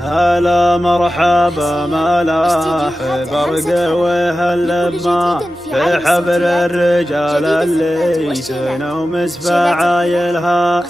هلا مرحبا ملاح برق وهاللبا في حبل الرجال اللي سنوا مسفى عايلها.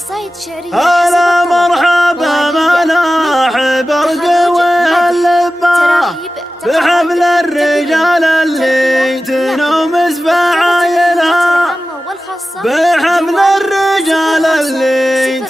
هلا مرحبا ملاح برق وهاللبا في حبل الرجال اللي تنوا مسفى عايلها. بحبل الرجال اللي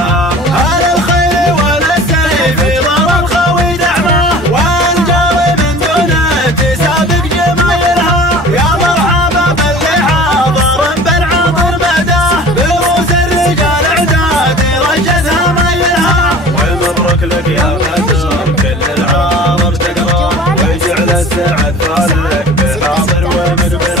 ساعة ثار لك حاضر ومدبر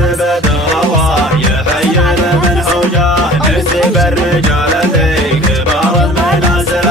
نسبة هوى يبين من حوجة نسب الرجال لديك بعض المنازل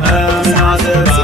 من عزبة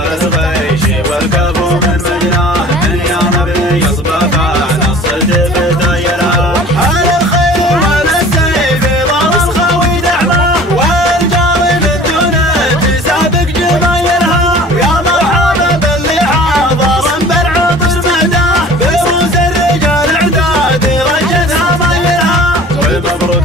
من مجنى. من يا نبي يصبح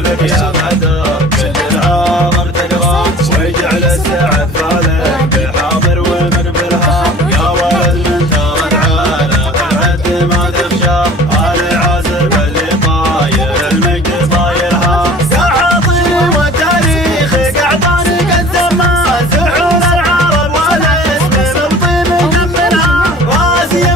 Let me it.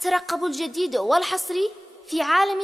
ترقبوا الجديد والحصري في عالم